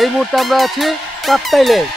এই মুহূর্তে আমরা আছি কাপ্তাই লেক।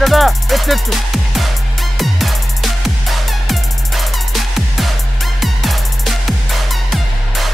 দাদা একটু।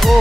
ও।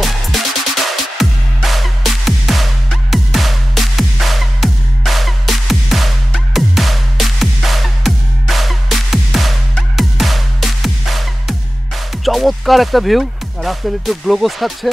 চমৎকার একটা ভিউ। আর রাস্তায় একটু গ্লোকোজ খাচ্ছে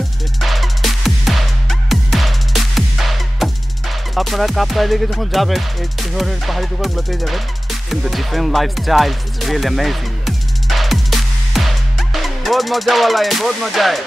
আপনারা কাপ্তাই লেকে যখন যাবেন এই ধরনের পাহাড়ি দোকানগুলো পেয়ে যাবেন in the different lifestyles. It's really amazing. बहुत मजा वाला है बहुत मजा है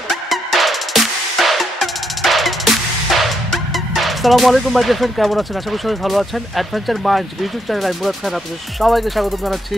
আসসালামু আলাইকুম মাই ডিয়ার ফ্রেন্ড কেমন আছেন আশা করি সবাই ভালো আছেন অ্যাডভেঞ্চার মাইন্ড ইউটিউব চ্যানেল আমি মুরাদ খান আপনাদের সবাইকে স্বাগত জানাচ্ছি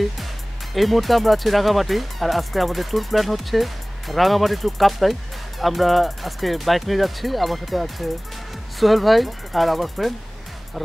এই মুহূর্তে আমরা আছি রাঙামাটি আর আজকে আমাদের ট্যুর প্ল্যান হচ্ছে রাঙামাটি টু কাপ্তাই আমরা আজকে বাইক নিয়ে যাচ্ছি। আমার সাথে আছে সোহেল ভাই আর আমার ফ্রেন্ড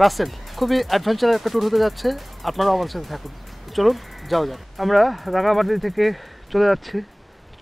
রাসেল। খুবই অ্যাডভেঞ্চার একটা ট্যুর হতে যাচ্ছে। আপনারাও আমার সাথে থাকুন। চলুন যাও যাক। আমরা রাঙামাটি থেকে চলে যাচ্ছি।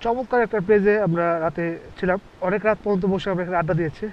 চমৎকার একটা প্লেসে আমরা রাতে ছিলাম। অনেক রাত পর্যন্ত বসে আমরা এখানে আড্ডা দিয়েছি।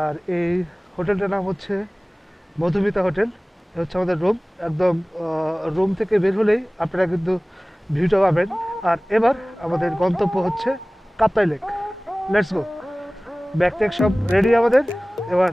আর এই হোটেলটার নাম হচ্ছে মধুমিতা হোটেল। হচ্ছে আমাদের রুম একদম রুম থেকে বের হলেই আপনারা কিন্তু ভিউটা পাবেন। আর এবার আমাদের গন্তব্য হচ্ছে Kaptai lake. Let's go bag tag সব রেডি আমাদের। এবার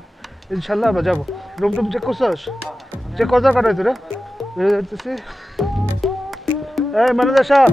ইনশাল্লাহ আমরা যাব। রুম টুম চেক করছস চেক করার দরকার তোরা। বেরো যাচ্ছি এই ম্যানেজার সাহেব।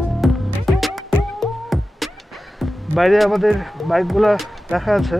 বাইরে আমাদের বাইকগুলো দেখা আছে।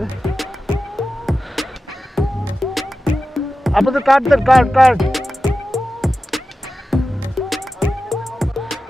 আপনাদের কার্ড দেন কার্ড কার্ড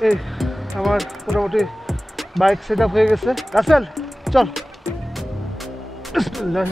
এই, আমার মোটামুটি বাইক সেট আপ হয়ে গেছে। রাসেল, চল।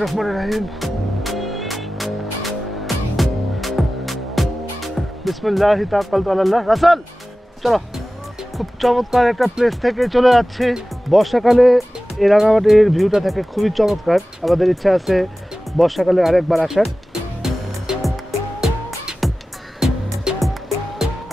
রহমানির রহিম। বিসমিল্লাহি তাওয়াক্কালতু আলাল্লাহ রাসেল, চলো। খুব চমৎকার একটা প্লেস থেকে চলে যাচ্ছি। বর্ষাকালে এই রাঙামাটির ভিউটা থাকে খুবই চমৎকার। আমাদের ইচ্ছা আছে বর্ষাকালে আরেকবার আসার।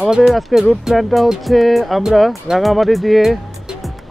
আমাদের আজকে রুট প্ল্যানটা হচ্ছে আমরা রাঙামাটি দিয়ে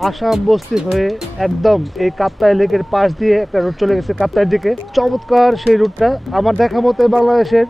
আসাম বস্তি হয়ে একদম এই কাপ্তাই লেকের পাশ দিয়ে একটা রুট চলে গেছে কাপ্তাইয়ের দিকে। চমৎকার সেই রুটটা আমার দেখা মতে বাংলাদেশের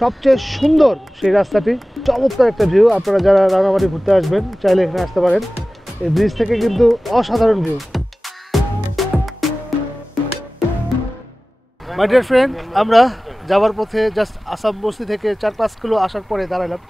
সবচেয়ে সুন্দর সেই রাস্তাটি। চমৎকার একটা ভিউ আপনারা যারা রাঙামাটি ঘুরতে আসবেন, চাইলে এখানে আসতে পারেন। এই ব্রিজ থেকে কিন্তু অসাধারণ ভিউ মাই ডিয়ার ফ্রেন্ড আমরা যাওয়ার পথে জাস্ট আসাম বস্তি থেকে চার পাঁচ কিলো আসার পরে দাঁড়ালাম।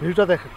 ভিউটা দেখেন।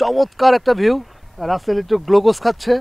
চমৎকার একটা ভিউ আর রাস্তায় একটু গ্লুকোজ খাচ্ছে।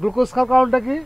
গ্লুকোজ খাওয়ার কারণটা কি?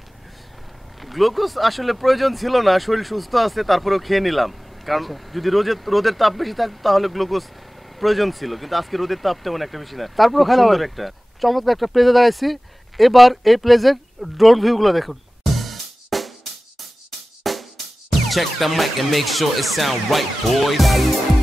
গ্লুকোজ আসলে প্রয়োজন ছিল না শরীর সুস্থ আছে তারপরেও খেয়ে নিলাম। কারণ আচ্ছা। যদি রোদের রোদের তাপ বেশি থাকতো তাহলে গ্লুকোজ প্রয়োজন ছিল। কিন্তু আজকে রোদের তাপ তেমন একটা বেশি না। তারপরেও খেলাম একটা। চমৎকার একটা প্লেজে দাঁড়াইছি। এবার এই প্লেজের ড্রোন ভিউগুলো দেখুন। Check the mic and make sure it sound right, boys.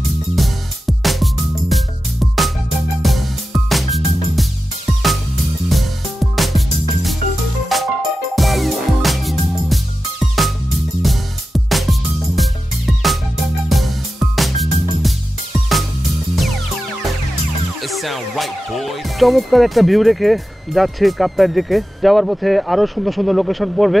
চমৎকার একটা ভিউ রেখে যাচ্ছি কাপ্তাইয়ের দিকে। যাওয়ার পথে আরও সুন্দর সুন্দর লোকেশন পড়বে।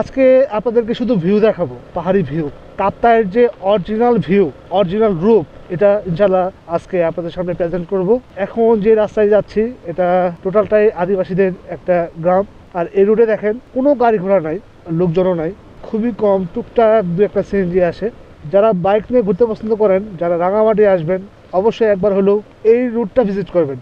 আজকে আপনাদেরকে শুধু ভিউ দেখাবো, পাহাড়ি ভিউ কাপ্তাইয়ের যে অরিজিনাল ভিউ অরিজিনাল রূপ এটা ইনশাল্লাহ আজকে আপনাদের সামনে প্রেজেন্ট করব। এখন যে রাস্তায় যাচ্ছি, এটা টোটালটাই আদিবাসীদের একটা গ্রাম। আর এই রুটে দেখেন, কোনো গাড়ি ঘোড়া নাই, লোকজনও নাই। খুবই কম, টুকটাক দু একটা সিএনজি আসে। যারা বাইক নিয়ে ঘুরতে পছন্দ করেন, যারা রাঙামাটি আসবেন অবশ্যই একবার হলেও এই রুটটা ভিজিট করবেন।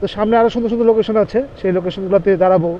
তো সামনে আরও সুন্দর সুন্দর লোকেশন আছে, সেই লোকেশনগুলোতে দাঁড়াবো।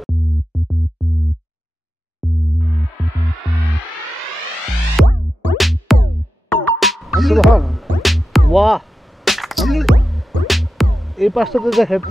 এই পাশটাতে দেখেন,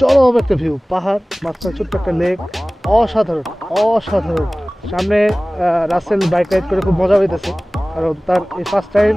চরম একটা ভিউ পাহাড়, মাঝখানে ছোট্ট একটা লেক অসাধারণ অসাধারণ। সামনে রাসেল বাইক রাইড করে খুব মজা হইতেছে, কারণ তার এই ফার্স্ট টাইম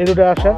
এই রুটে আসা।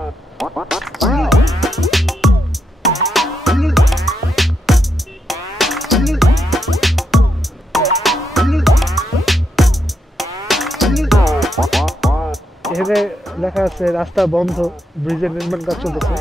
লেখা আছে রাস্তা বন্ধ, ব্রিজের নির্মাণ কাজ চলতেছে।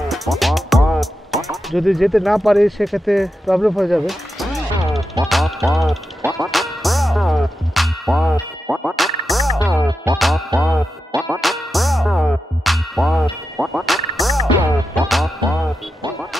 যদি যেতে না পারি, সেক্ষেত্রে প্রবলেম হয়ে যাবে।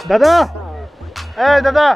দাদা! এই দাদা,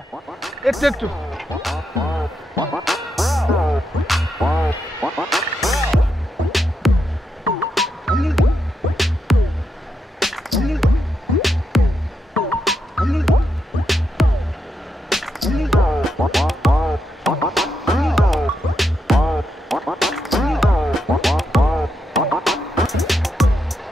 একটু একটু।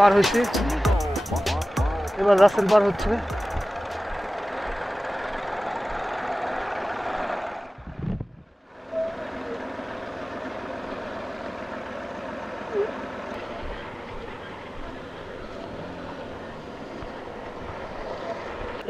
পার হয়েছি। এবার রাসেল পার হচ্ছে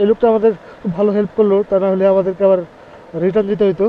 এই লোকটা আমাদের খুব ভালো হেল্প করল, তা না হলে আমাদেরকে আবার রিটার্ন দিতে হইতো।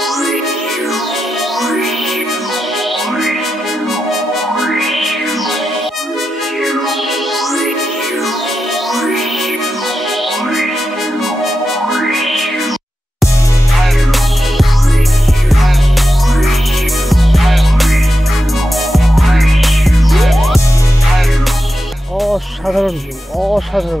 사사로움 지금. 어 사살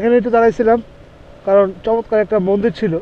এখানে একটু দাঁড়াইছিলাম কারণ চমৎকার একটা মন্দির ছিল।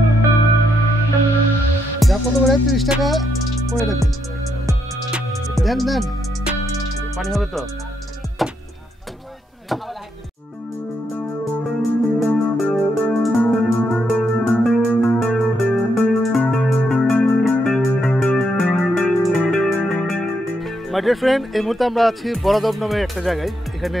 ডিয়ার ফ্রেন্ড এই মুহূর্তে আমরা আছি বড়দম নামে একটা জায়গায়। এখানে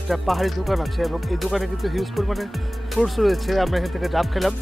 একটা পাহাড়ি দোকান আছে এবং এই দোকানে কিন্তু হিউজ পরিমাণে ফ্রুটস রয়েছে। আমরা এখান থেকে ডাব খেলাম।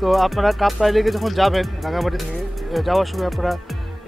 তো আপনারা কাপ্তাই লেগে যখন যাবেন রাঙামাটি থেকে যাওয়ার সময় আপনারা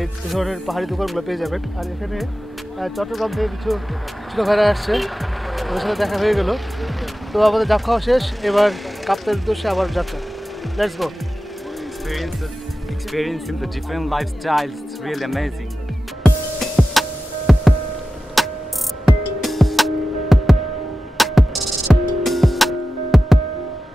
এই ধরনের পাহাড়ি দোকানগুলো পেয়ে যাবেন। আর এখানে চট্টগ্রাম থেকে কিছু ছোটো ভাইরা আসছে। ওদের সাথে দেখা হয়ে গেল। তো আমাদের ডাব খাওয়া শেষ। এবার কাপ্তাইয়ের উদ্দেশ্যে আবার যাত্রা। Let's go Experience, experiencing the different lifestyles, it's really amazing.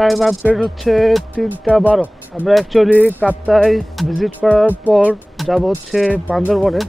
Time update হচ্ছে তিনটা বারো। আমরা অ্যাকচুয়ালি কাপ্তাই ভিজিট করার পর যাব হচ্ছে বান্দরবনে।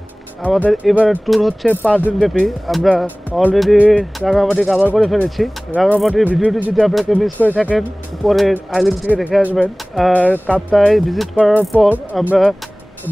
আমাদের এবারের ট্যুর হচ্ছে পাঁচ দিন ব্যাপী। আমরা অলরেডি রাঙামাটি কাভার করে ফেলেছি। রাঙামাটির ভিডিওটি যদি আপনাকে মিস করে থাকেন, উপরের আইলিং থেকে দেখে আসবেন। আর কাপ্তাই ভিজিট করার পর আমরা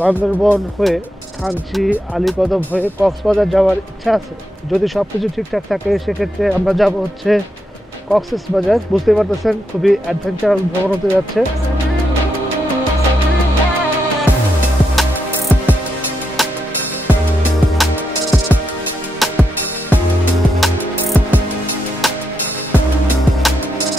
বান্দরবন হয়ে থানচি আলীকদম হয়ে কক্সবাজার যাওয়ার ইচ্ছা আছে। যদি সব কিছু ঠিকঠাক থাকে, সেক্ষেত্রে আমরা যাব হচ্ছে কক্সেস বাজার বুঝতে পারতেছেন, খুবই অ্যাডভেঞ্চারাল ভ্রমণ হতে যাচ্ছে।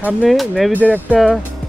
সামনে নেভিদের একটা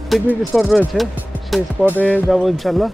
পিকনিক স্পট রয়েছে, সেই স্পটে যাব ইনশাল্লাহ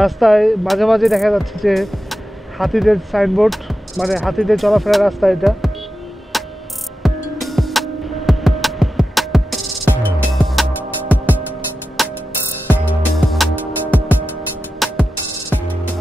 রাস্তায় মাঝে মাঝে দেখা যাচ্ছে যে হাতিদের সাইনবোর্ড মানে হাতিদের চলাফেরা রাস্তা এটা।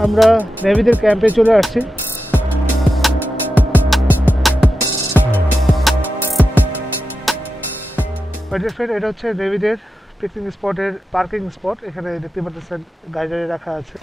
আমরা নেভিদের ক্যাম্পে চলে আসছি। এটা হচ্ছে নেভিদের পিকনিক স্পটের পার্কিং স্পট এখানে দেখতে পাচ্ছেন গাড়ি গাড়ি রাখা আছে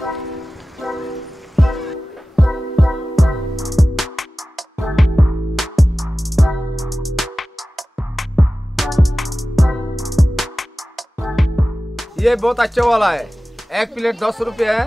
ये बहुत अच्छा वाला है एक प्लेट दस रुपये है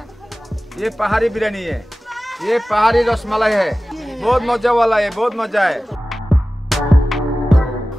ये पहाड़ी बिरयानी है ये पहाड़ी रसमलाई है बहुत मजा वाला है बहुत मजा है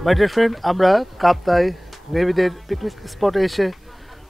মাই ডিয়ার ফ্রেন্ড আমরা কাপ্তাই নেভিদের পিকনিক স্পটে এসে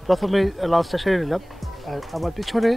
প্রথমেই লাঞ্চটা সেরে নিলাম। আর আমার পিছনে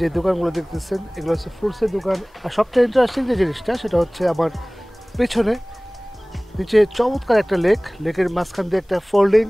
যে দোকানগুলো দেখতেছেন, এগুলো হচ্ছে ফ্রুটসের দোকান। আর সবচেয়ে ইন্টারেস্টিং যে জিনিসটা, সেটা হচ্ছে আমার পেছনে নিচে চমৎকার একটা লেক লেকের মাঝখান দিয়ে একটা ফোল্ডিং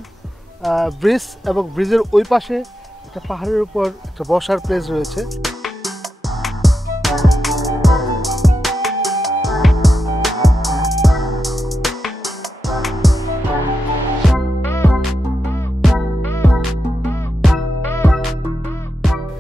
ব্রিজ এবং ব্রিজের ওই পাশে একটা পাহাড়ের উপর একটা বসার প্লেস রয়েছে।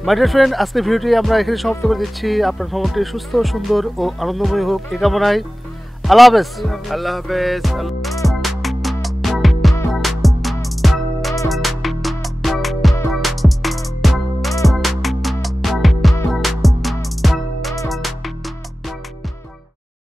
মাইডিয়ার ফ্রেন্ড আজকের ভিডিওটি আমরা এখানে সমাপ্ত করে দিচ্ছি। আপনার ভ্রমণটি সুস্থ, সুন্দর ও আনন্দময় হোক। এ কামনায় আল্লাহ হাফেজ। আল্লাহ হাফেজ। আল্লাহ